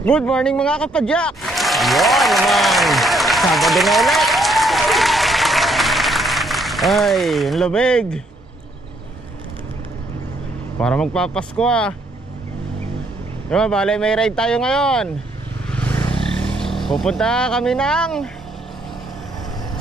Good morning mga kapadyak! Yun naman, Sabado na ulit. Ay, ang lamig. Para magpapasko ah. Diba, bale may ride tayo ngayon. Pupunta kami ng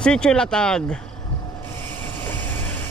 Sitio Latag.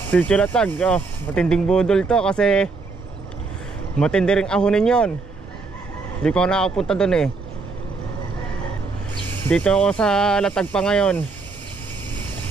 Sitio Latag, oh, matinding budol to kasi matindi ring ahonin yon. Hindi pa ako nakapunta doon eh. Dito ako sa Latag pa ngayon.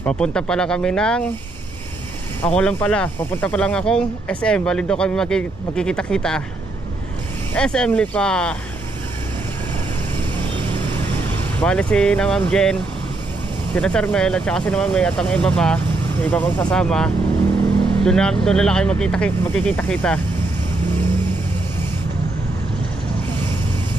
Papunta pala kami ng Ako lang pala, papunta pa lang akong SM, bali doon kami magkikita-kita. SM Lipa. Bali si na Ma'am Jen, si na Sir Mel at saka si na Ma'am May at ang iba pa, iba pang sasama. Doon na, doon na lang kayo magkita,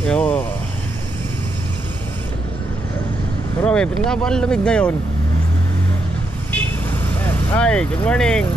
Yo. Pero eh, ba't nga ba ang lamig ngayon? Hi, good morning.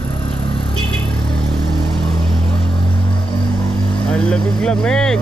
Ang lamig-lamig.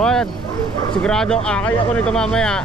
Oh, sigurado akay ako nito mamaya.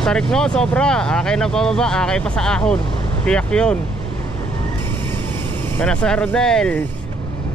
Tarik no, sobra. Akay na pababa, akay pa sa ahon. Tiyak yun. Kana sa Rodel.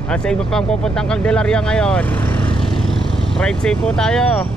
At sa iba pang pupuntang Caldelaria ngayon. Ride safe po tayo.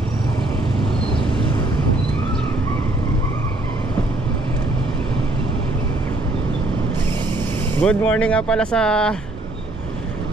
Good morning nga pala sa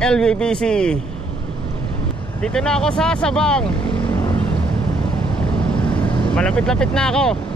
LBBC Dito na ako sa Sabang Malapit-lapit na ako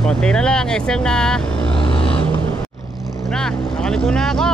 Konti na lang, SM na. Na, nakaliko na ako.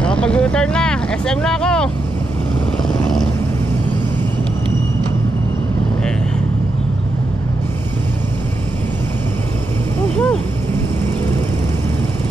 Nakapag-U-turn na, SM na ako.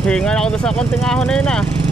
Hingal ako doon sa konting ahon na yun ah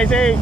Let's see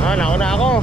Ah, nauna ako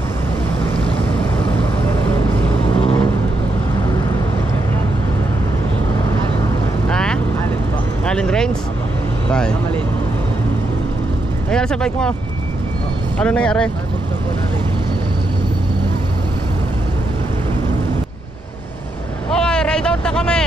Ha? Alin po? Allen Range? Tay. Nangyari sa bike mo? Ano nangyari? Albugto po na rin. Okay, ride out na kami.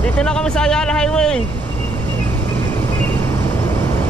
Dito na kami sa Ayala Highway.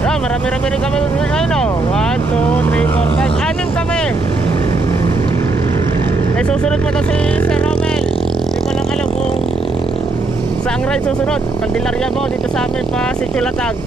Yeah, marami-rami rin kami. Ano? 1, 2, 3, 4, 5. Anim kami. May susunod pa to si Sir Romel. Hindi ko lang alam kung saan ride susunod. Pandilarya mo dito sa amin pa si Chulatag.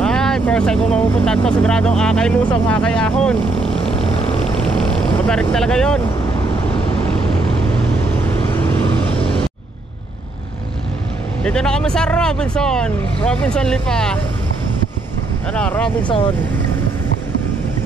Ay, first time ko mapupunta to. Sigurado akay lusong, akay ahon. Matarik talaga yon. Dito na kami sa Robinson Robinson Lipa Ano, Robinson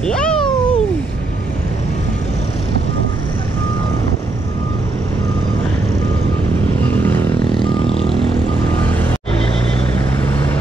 Yo!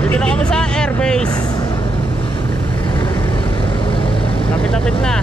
Dito na kami sa airbase Lapit-lapit na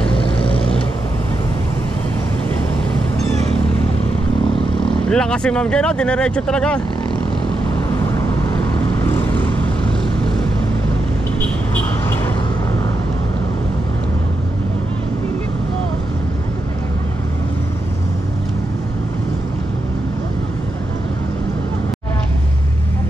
Lang kasi ma'am Jen, oh, diniretso talaga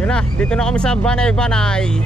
Yun na, dito na kami sa Banay Banay.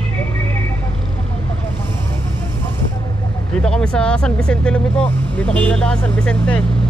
Dito kami sa San Vicente Lumiko. Dito kami nadaan San Vicente. Ha,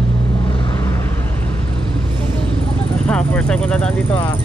first time ko nadaan dito ah.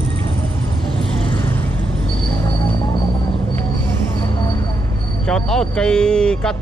Shout out kay Kat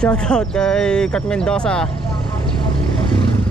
Shout out kay Kat Mendoza.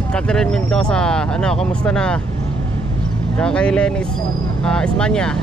Catherine Mendoza. Ano, kamusta na? Saka kay Lenis uh, Ismanya.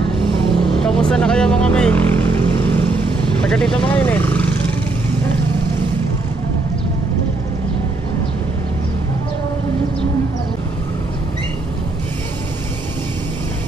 Kamusta na kayo mga may? Taga dito mga yun eh.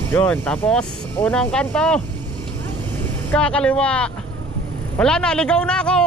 Yun, tapos unang kanto. Kakaliwa. Wala na, ligaw na ako.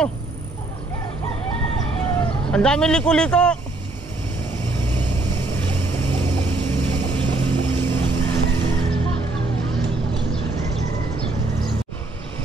Ang daming liko-liko.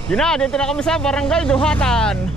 Yun na, dito na kami sa Barangay Duhatan.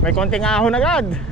May konting ahon agad.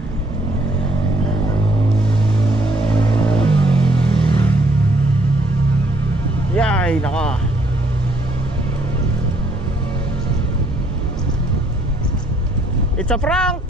Yay, naka. It's a prank.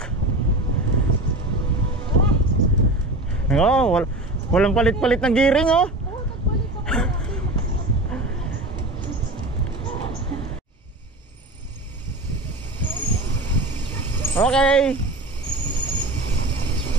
Oh, wal walang palit-palit ng gearing oh. Okay.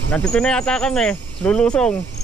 Nandito na yata kami, lulusong.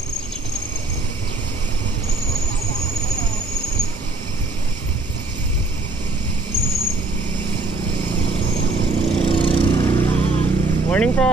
Morning po.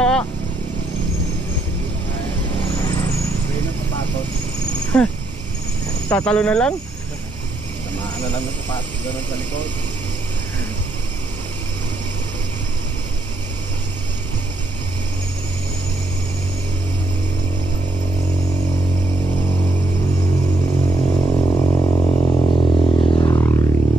Tatalo na lang. Tamaan na lang ng sapatos. Ganun sa likod.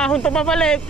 Ahon to babalik.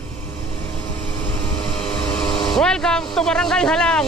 Welcome to Barangay Halang.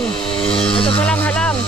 Ito pa lang Halang.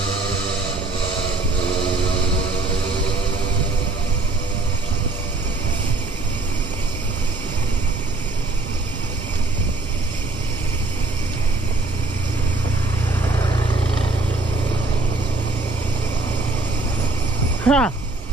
Ha!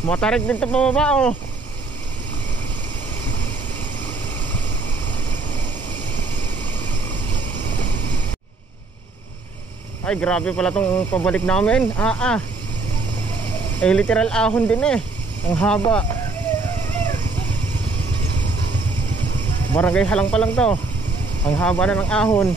Motarik din ito pababa oh. Ay grabe pala tong pabalik namin. Ah ah. Eh literal ahon din eh. Ang haba. Barangay halang pa lang to. Ang haba na ng ahon.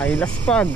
Ay laspag.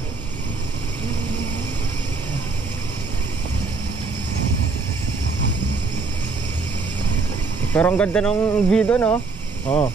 Pero ang ganda ng view doon, oh. Oh.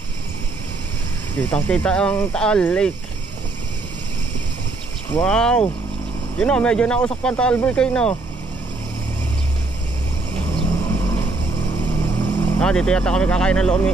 Kitang kita ang Taal Lake. Wow! Yun know, medyo nausak pa ang Boy no. Ah, dito yata kami kakain ng lomi.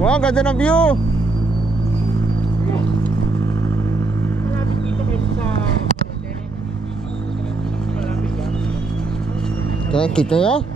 Wow, ganda ng view! Malapit dito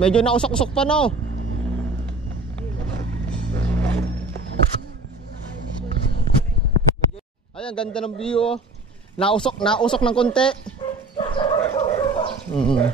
Medyo nausak-usok pa no? Ay, ang ganda ng view oh. Nausok, nausok ng konti. Mm -hmm.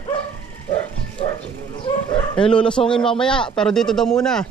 Eh, lulusungin mamaya, pero dito daw muna.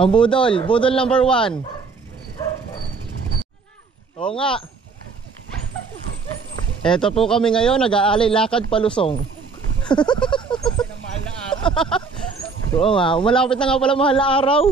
Ang budol, budol number one. Oo nga. Eto po kami ngayon, nag-aalay lakad palusong. Oo nga, malapit na nga pala mahal na araw.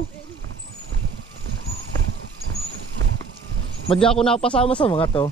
Di ako napasama sa mga to?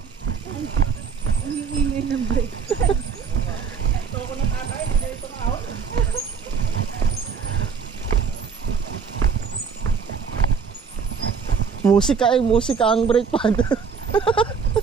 musika eh, musika ang brake pad.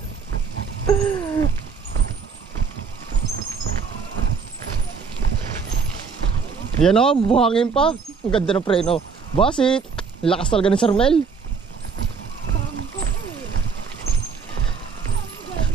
Yan o, buhangin pa. Ang ganda ng preno. Basit. Lakas talaga ni Sir Mel.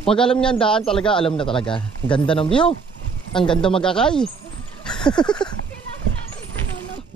Pag alam niya ang daan talaga, alam na talaga. Ang ganda ng view. Ang ganda mag-akay.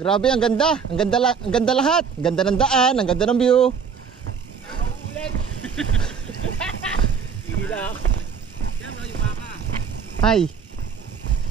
Grabe, ang ganda. Ang ganda, ang ganda lahat. Ang ganda ng daan, ang ganda ng view. Hi.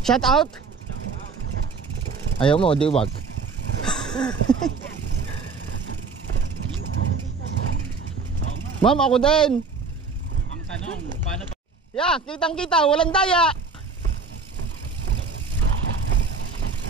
Shout out. Ayaw mo, di wag. Ma'am, ako din. Ang tanong, paano pa? Yeah, kitang-kita, walang daya.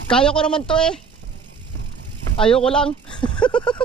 Kaya ko naman 'to eh. Ayaw ko lang.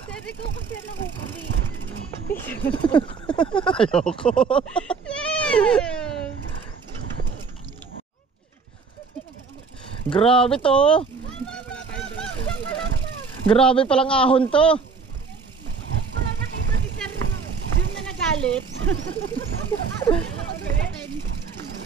Sabi ko kasi nakukulit. Ayaw ko. Yeah. Grabe to. Grabe palang ahon to.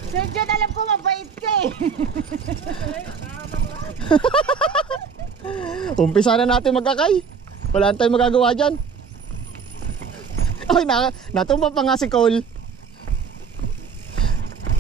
Sir Jun, alam ko mabait ka eh. Umpisa na natin magkakay. Wala na tayong magagawa dyan. Ay, na, natumba pa nga si Cole.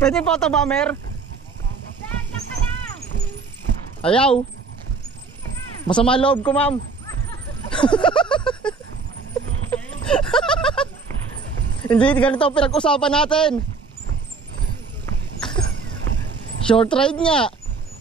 Pwede po ito, Bomber? Ayaw. Masama loob ko, ma'am. Hindi ganito pinag-usapan natin. Short ride nga.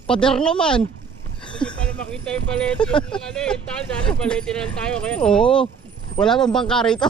Pader naman. Hindi pala makita yung palet yung ano eh. Tal, dati paleti na lang tayo kaya. Oo. Wala bang bangka rito.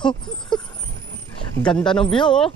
Ganda ng view oh.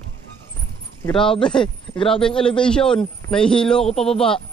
Grabe. Grabe ang elevation. Nahihilo ako pababa.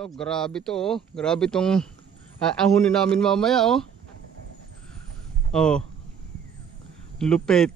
Hello, grabe to oh. Grabe tong aahunin namin mamaya oh. Oh. Lupit.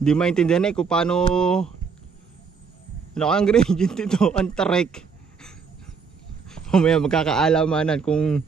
Hindi maintindihan eh kung paano ano ang gradient ito, ang tarek. Mamaya magkakaalamanan kung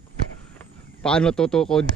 paano tutukod.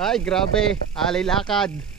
Ay, grabe. Alay lakad.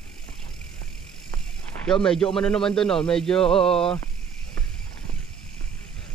Yo, medyo umano naman doon, oh. Medyo uh,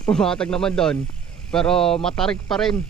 pumatag naman doon. Pero matarik pa rin.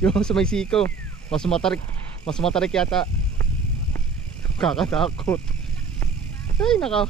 Yung sa may siko. Mas matarik, mas matarik yata. Kakatakot. Ay, naka.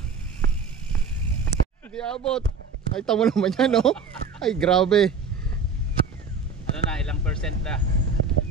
Hindi abot. Ay, tamo naman yan, no? Ay, grabe. Ano na, ilang percent na?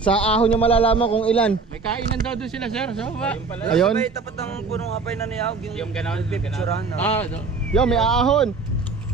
Sa ahon niya malalaman kung ilan. May kainan daw doon sila sir. So, ba? Ayun pala. Ayun. May tapat ng punong apay na niyawag yung, Yung ganon, picturean. No? Ah, no. Yo, may ahon.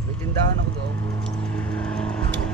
May tindahan ako doon.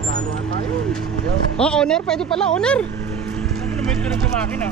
Plano nga tayo. Yo, Oh, owner, pwede pala, owner. Ano naman ito sa makina?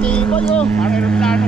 Tibay, oh. Parang aeroplano.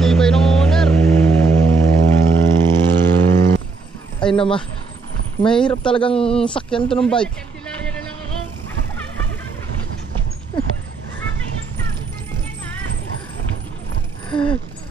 Tibay ng owner. Ay nama. Mahirap talagang sakyan to ng bike.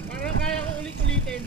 Parang kaya ko ulit-ulitin.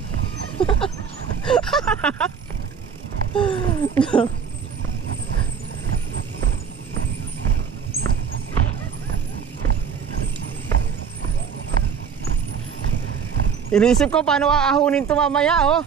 Inisip ko paano aahunin to mamaya, oh.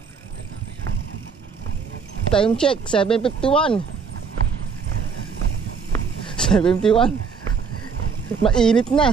Time check, 7.51. 7.51. Mainit na.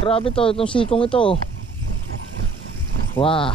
Grabe to, itong sikong ito. Wow.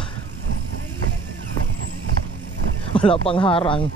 Wala pang harang.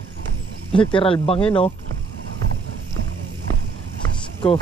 Literal bangin, oh. Diyos ko.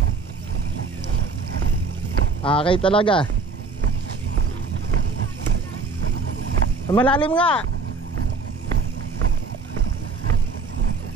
Akay talaga. Malalim nga.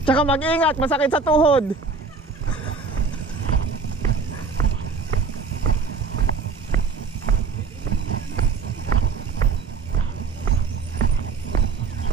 Tsaka mag-ingat, masakit sa tuhod.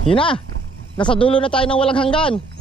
Yun na. Nasa dulo na tayo ng walang hanggan.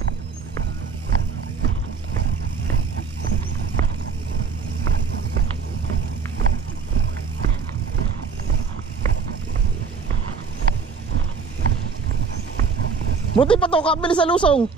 Buti pa to, kabili sa lusong.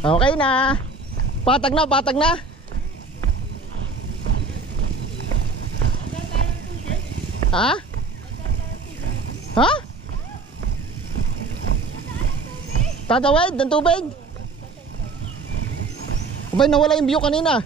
Okay na. Patag na, patag na. Ha? Ha? Tatawid ng tubig? Abay, nawala yung view kanina.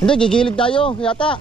Hindi, gigilid tayo, yata.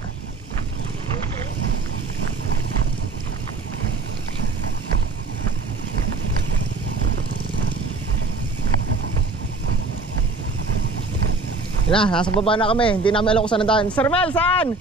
Na, nasa baba na kami. Hindi namin alam kung saan nandaan. Sir Mel, saan?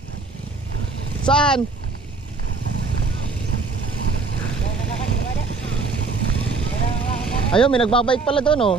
Saan? Ayun, may nagbabike pala doon oh.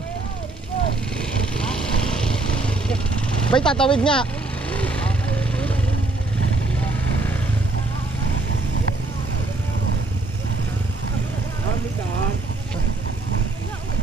Bay, tatawid nga.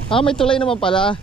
Ah, may tulay naman pala.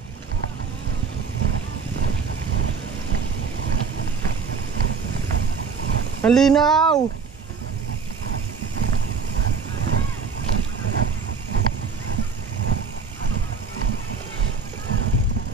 Ang linaw!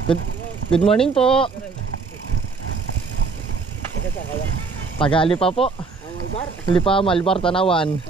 Good, good morning po. Tagali pa po. Lipa, Malbar, Tanawan.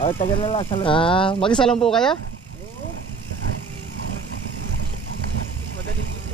Oh, tagal na lang sa Ah, mag-isa lang po kaya?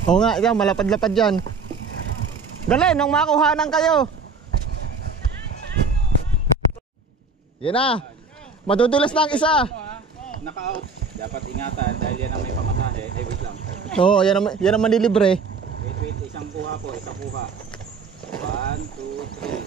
Oo nga, yan, malapad-lapad dyan. Dali, nung makuhanan kayo. Yan na. Madudulas na ang isa. Naka-out. Dapat ingatan dahil yan ang may pamasahe. Eh, wait lang. Oo, yan ang, yan ang manilibre. Wait, wait. Isang kuha po. Isang kuha. One, two, three.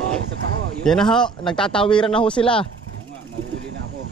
Oh, isa pa ko. Yung... Yan na ho, nagtatawiran na ho sila. Oo nga, mahuli na ako.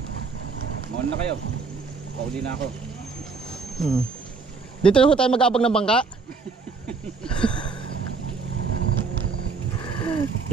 Mauna na kayo. Mahuli na ako. Hmm. Dito ho tayo mag-abang ng bangka.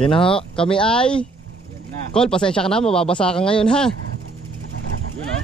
yan na ho, kami ay... Na. Col, pasensya ka na, mababasa ka ngayon ha. Yun oh.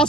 Ay,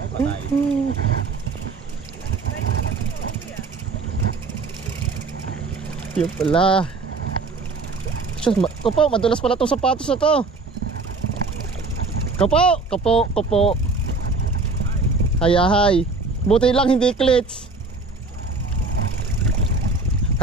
patay. Yun pala. Diyos, ma- kapo, madulas pala tong sapatos na to. Kapo, kapo, kapo. Hay, hay. Buti lang hindi klits.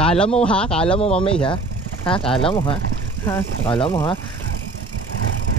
Kala mo ha, kala mo mamay ha. Ha, kala mo ha. Ha, kala mo ha.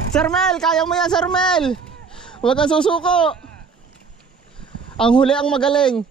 Sir Mel, kaya mo yan Sir Mel. Huwag kang susuko. Ang huli ang magaling.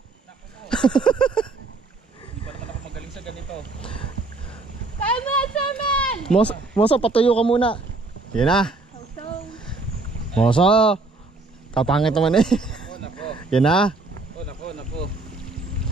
Magaling sa ganito. Samuel, Samuel! Moso, moso patuyo ka muna. Yan na. Moso. Kapangit naman eh. Yan na. Oh, nako, nako.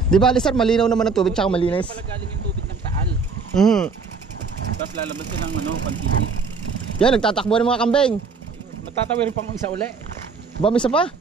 Di ba, sir, malinaw naman ang tubig tsaka malinis. Pala galing yung tubig ng taal. Mm. Tapos lalabas ko ng ano, pantiti. Yan, nagtatakbo ng mga kambing. Matatawin pang isa uli. Ba, may isa pa?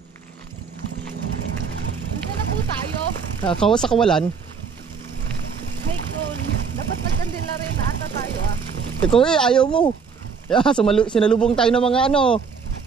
Nasaan na po tayo? Ah, kawas sa kawalan. Hey, Kun. Dapat nagkandila rin na ata tayo ah. Ikaw eh, ayaw mo. Yeah, sumalu- sinalubong tayo ng mga ano.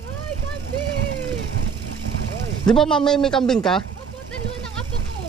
Ay, kambing! Di ba, ma'am, may, may kambing ka? Opo, dalawa ng apo ko.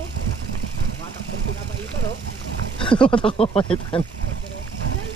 Matakumitan. Dalawa ng apo ko.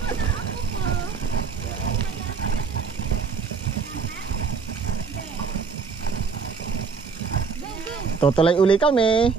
Go, go! Tutulay uli kami.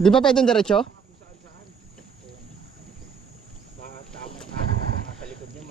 Di ba pwedeng diretso?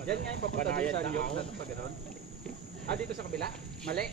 Yan nga yung papunta doon sa niyog na ganun. Ah, dito sa kabila? Mali.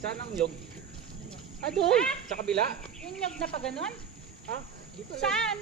Saan ang niyog? Ah, doon. Sa kabila? Yung nyog na pa ganun? Saan?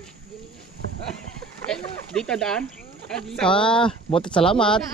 Dito daan? Ah. Ah, butit salamat.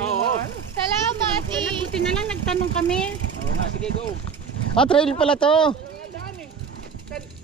Oo. Salamat eh. Buti na lang nagtanong kami. Oo nga, sige, go. Ah, trail pala to.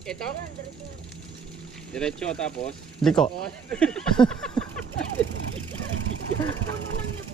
Ito? Diretso tapos. Liko.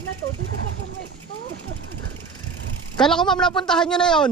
na to, dito pa pumwesto. Kala ko ma'am napuntahan nyo na yon.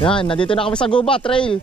Yan, nandito na kami sa Guba Trail.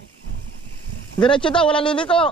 Diretso daw, walang liliko.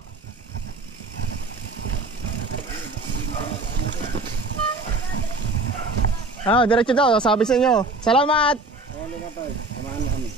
Ah, diretso daw, sabi sa inyo. Salamat. Ano ka tayo? Samahan mo kami.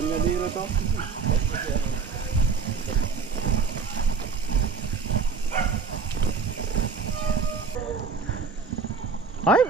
Nga dito to. Ay,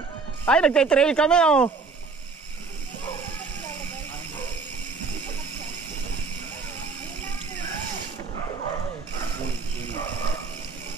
ay nagte-trail kami oh.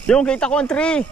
Yung kita ko ang tree.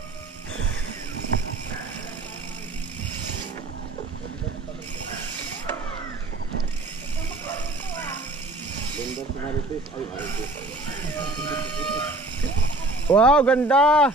Wow, ganda.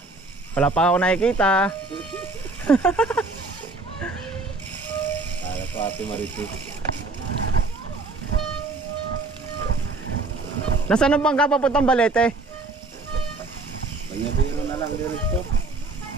Wala pa ako nakikita. Pati Marites. Nasaan ang bangka papuntang Balete? Banyadero na lang diretso.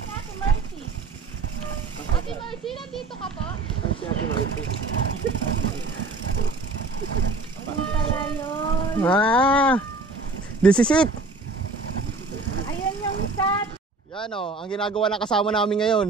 Ate Mercy. Ate Mercy, nandito ka po? Ano pala yun? Ah! This is it! Ayun yung sat. Yan o, ang ginagawa ng kasama namin ngayon.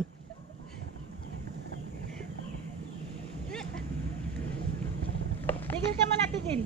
Tigil ka muna, tigil.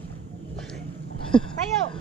Tayo.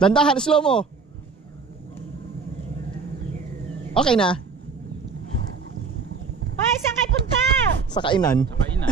Dandahan, slow mo. Okay na, Hoy, saan kayo punta? sa kainan. Kainan.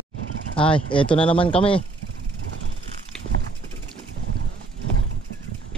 Ay, eto na naman kami.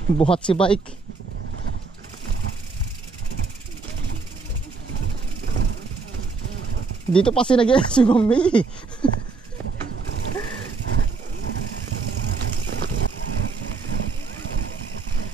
Buhat si bike. Dito pa si nag si Mami.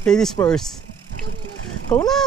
Ladies first. Ikaw na.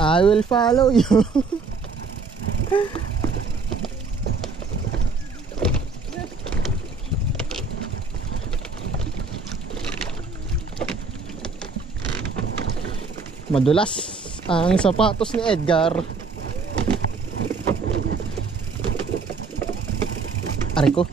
I will follow you. Madulas ang sapatos ni Edgar. Aray ko.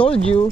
told you.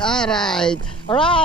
All right. All right.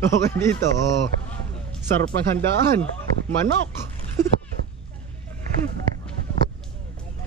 Okay dito. Oh. Sarap ng handaan. Manok.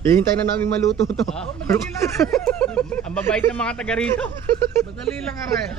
Hihintay na namin maluto to. Ang babait ng mga taga rito. Madali lang are.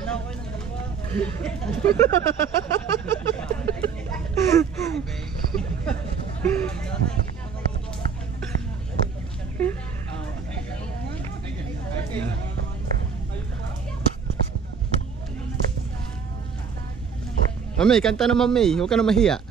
Mami, kanta naman May. Huwag ka na mahiya.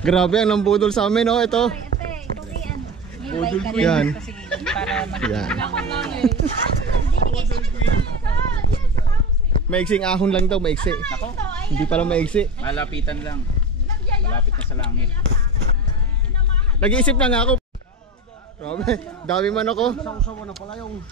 Grabe ang nambudol sa amin, oh. Ito. Budol ko Yan. Para Yan. Maiksing ahon lang daw, maiksi. Nako, Hindi pala maiksi. malapitan lang. Malapit na sa langit. Nag-iisip na nga ako. Grabe, dami man ako. Sausawa na pala yung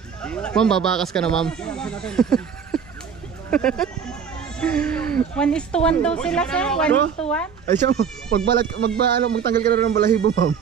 Ma'am, babakas ka na, ma'am. One is to one daw sila, sir. One is to one. Ay, siya, magbalag, magba, ano, magtanggal ka na rin ng balahibo, ma'am.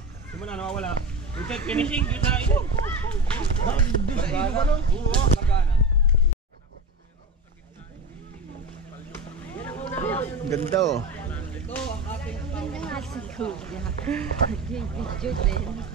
Ganda oh.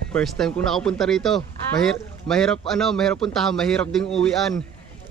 First time ko nakapunta rito. Mahir mahirap ano, mahirap puntahan, mahirap ding uwian.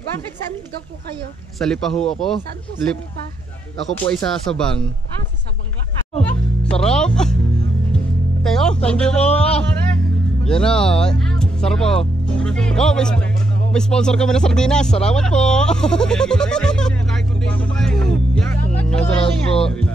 Bakit saan ka po kayo? Sa Lipaho ako. Saan po Lip, pa? ako po ay sa Sabang. Ah, sa Sabang Laka. Sarap! Teo, thank you po! Yan na, sarap po. Oh, may, sp- may sponsor kami ng sardinas. Salamat po! Salamat po. Sa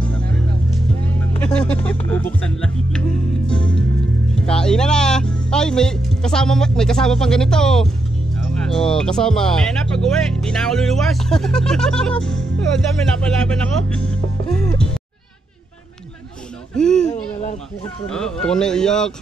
sa Bubuksan lang. Kain na na! Ay, may kasama may kasama pang ganito. Oh, kasama. Kaya na pag uwi, di na ako luluwas. Ang dami napalaban ako. Ito na iyak.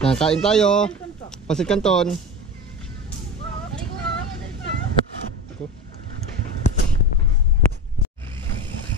Nakain tayo. Pasit kanton.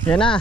Yan na.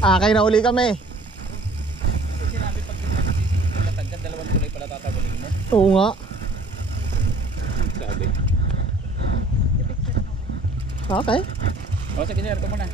Akay na uli kami. Oo nga. Sabi. Okay. O sige sir, ito muna.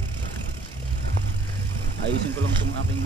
Ayusin ko lang itong aking...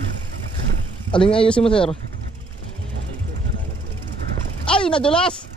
Aling ayusin mo, sir? Ay, nadulas!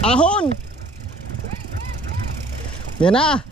Ahon! Yan na!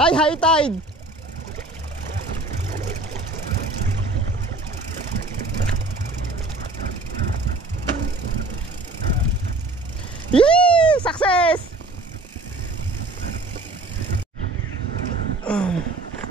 Ay, high tide!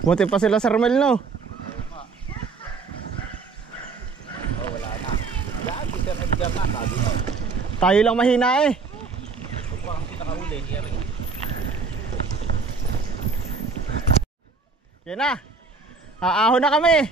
Buti pa sila sa Romel, no? Sir Edgar na. Tayo lang mahina eh. Yan na. Aahon na kami.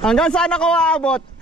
Hanggang saan ako aabot?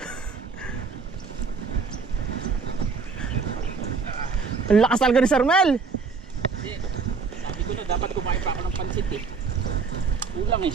Ang lakas talaga ni Sir Mel. Sabi ko na, dapat kumain pa ako ng pansit eh. Kulang eh.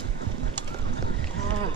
Ah,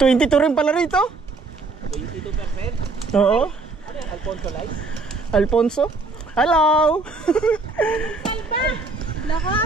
22 rin pala rito. 22%. Oo. Ano yan, Alfonso Light? Alfonso. Hello. Kalba! Lako!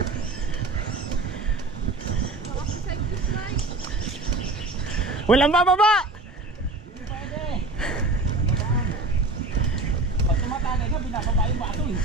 Walang bababa. Pag tumatagay ka, binababa yung bato eh.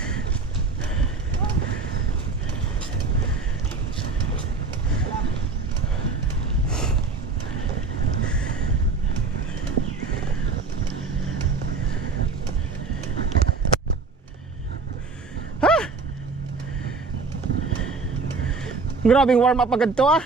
Grabing warm up agad to ah.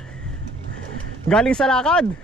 Galing sa lakad.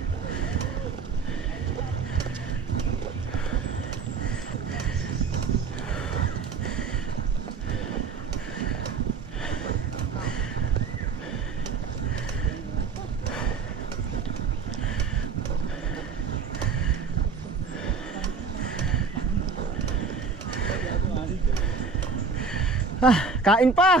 Ah, kain pa.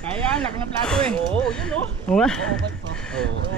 Kaya, laki ng plato eh. Oo, yun oh. Oo nga. Oo.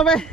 Grabe.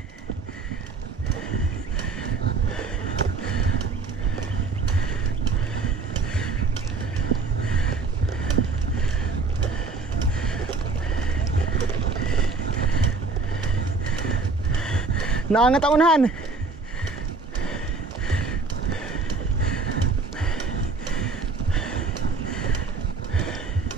Naangat ang unahan.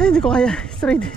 Ay, hindi ko kaya. Straight.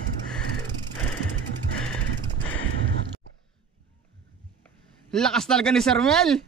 Lakas talaga ni Sir Mel.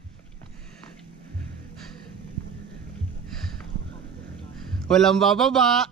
Walang bababa.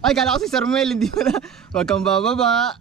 Ay, kala ko si Sir Mel, hindi wala. Huwag kang bababa.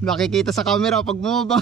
Makikita sa camera pag bumaba.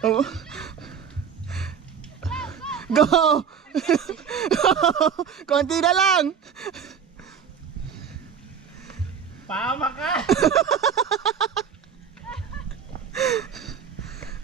Oo. Go! Konti na lang! Pama ka!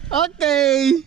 Okay!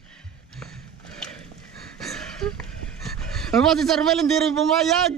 Ano ba si Sir Mel hindi rin pumayag?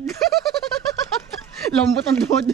Lambot ang tuhod.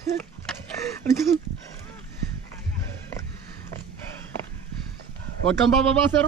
Huwag kang bababa Sir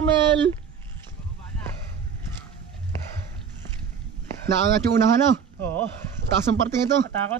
Naangat yung unahan na. Oo, Taas ang parting ito. takot.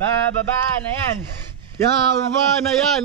Bababa na yan. Yaba na yan.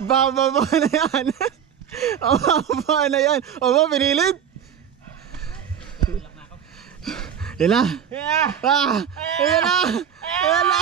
Bababa na yan. Bababa na yan. O ba, pinilit? Yan na. Yeah. Ah! Yan na! Yan na!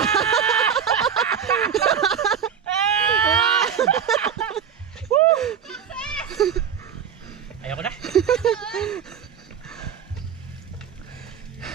Ayoko na.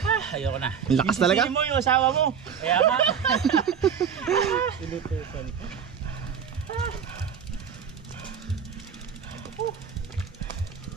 ah, ayoko na. Ang lakas talaga. Hindi mo yung asawa mo. Kaya nga.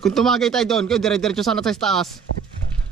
Kung tumagay tayo doon, kayo dire-diretso sana sa taas.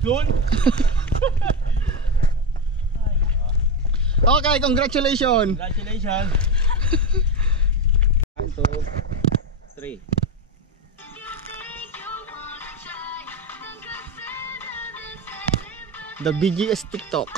Doon. Okay, congratulations! Congratulations. One, two, three. The BGS TikTok.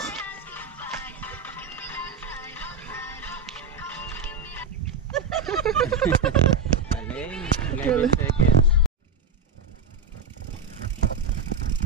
Galing. 11 seconds.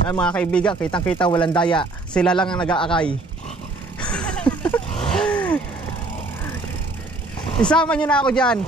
Ay mga kaibigan, kitang kita walang daya. Sila lang ang nag-aakay. Isama niyo na ako dyan.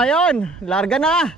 Ayun, larga na.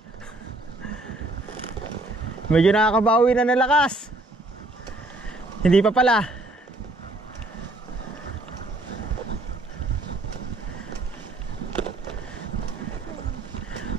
Medyo nakakabawi na ng lakas. Hindi pa pala.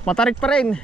Matarik pa rin.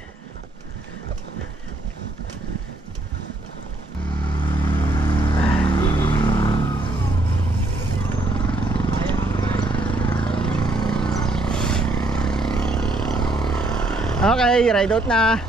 Okay, ride out na.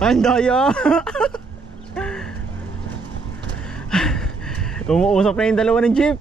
Ang daya. Umuusap na yung dalawa ng jeep.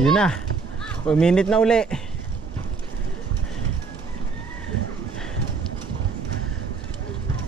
Yun na. A minute na uli.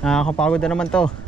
Nakakapagod na naman to.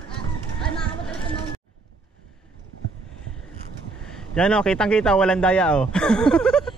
Yan o, kitang kita, walang daya o.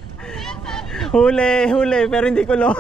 huli, huli, pero hindi kulong.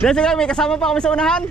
Diyan sige, may kasama pa kami sa unahan.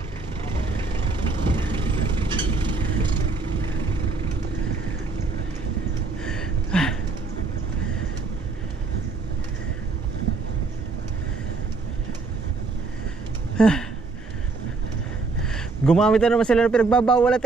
Gumamit na naman sila ng pinagbabawal na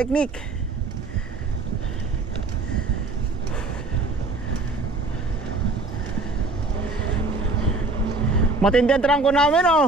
Matindi ang trangko namin oh.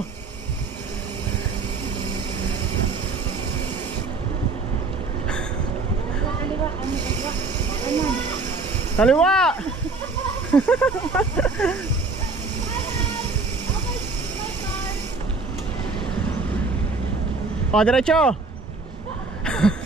Kaliwa! O, diretso!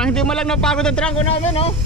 Parang hindi mo lang napagod ang trangko namin, oh.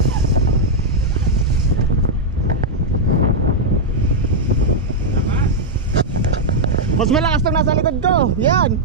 Mas malakas tong nasa likod ko. Yan.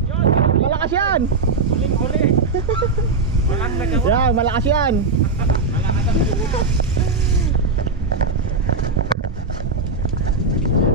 Malakas yan. Huling-huli. Walang nagawa. Yan, malakas yan.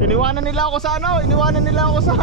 Iniwanan nila ako sa ano, iniwanan nila ako sa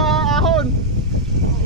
ahon.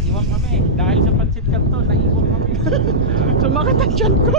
Iwan kami. Dahil sa pansit kanto, naiwan kami. Sumakit ang tiyan ko.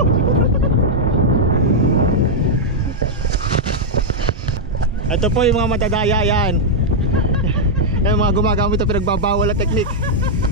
Ito po yung mga matadaya yan. Yung mga gumagamit ng pinagbabawal na teknik.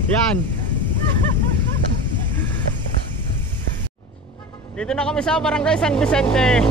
Yan. Dito na kami sa Barangay San Vicente.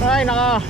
Ay, naka.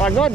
Pagod.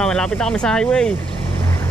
Ah, malapit na kami sa highway.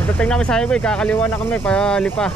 Pagdating namin sa highway, kakaliwa na kami, palipa.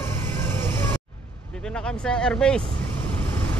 Dito na kami sa airbase.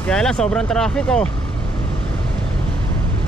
Kaya lang, sobrang traffic oh.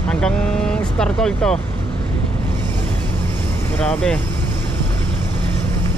hanggang Startol to grabe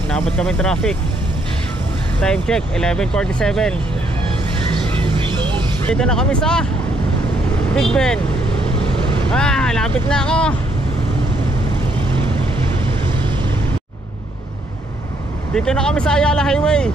inabot kami traffic time check 11.47 dito na kami sa Big Ben ah lapit na ako dito na kami sa Ayala Highway.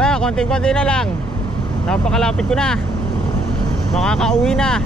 Ah konting konti na lang. Napakalapit ko na. Makakauwi na.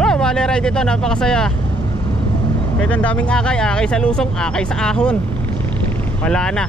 Oh bali ride dito napakasaya. Kahit ang daming akay akay sa lusong akay sa ahon. Wala na.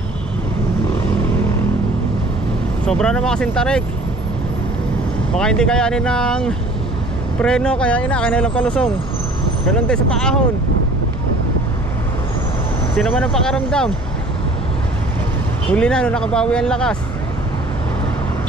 Sobra naman kasing tarik baka hindi kayanin ng preno kaya ina kaya lang kalusong. Ganun din sa paahon sino man ang pakaramdam? Huli na nung nakabawi ang lakas.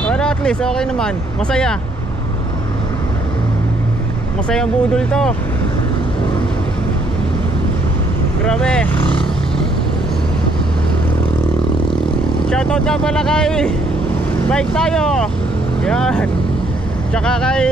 Pero at least okay naman. Masaya. Masayang budol to. Grabe. Shoutout nga pala kay bike tayo. Yan. Tsaka kay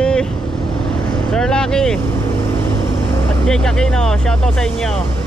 Sir Lucky. At Jake Aquino shoutout sa inyo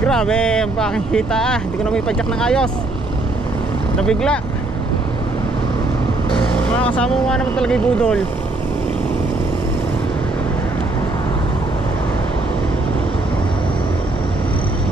grabe ang pakikita ah hindi ko na may padyak ng ayos. Nabigla. Mga kasama mo naman talaga yung budol.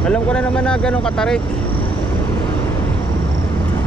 Alam ko na naman na ganun katarik.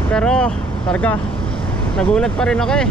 Pero targa nagulat pa rin ako eh.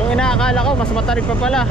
Yung inaakala ko mas matarik pa pala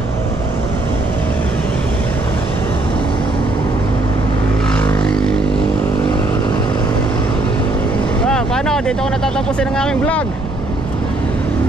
Ah, paano? Dito ko natatapusin ang aking vlog.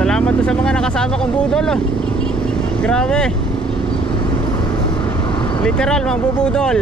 Salamat sa mga nakasama kong budol. Oh. Grabe. Literal, mga bubudol.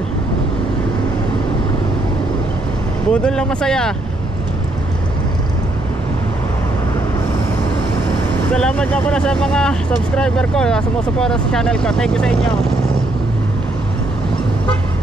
Budol lang masaya. Salamat nga pala sa mga subscriber ko na sumusuporta sa channel ko. Thank you sa inyo.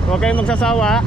Huwag kayong magsasawa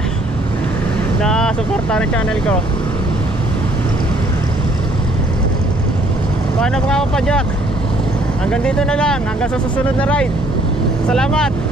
na suporta ng channel ko. Paano mga kapadyak? Hanggang dito na lang. Hanggang sa susunod na ride. Salamat!